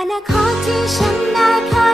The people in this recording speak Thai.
อนาคตที่ฉันได้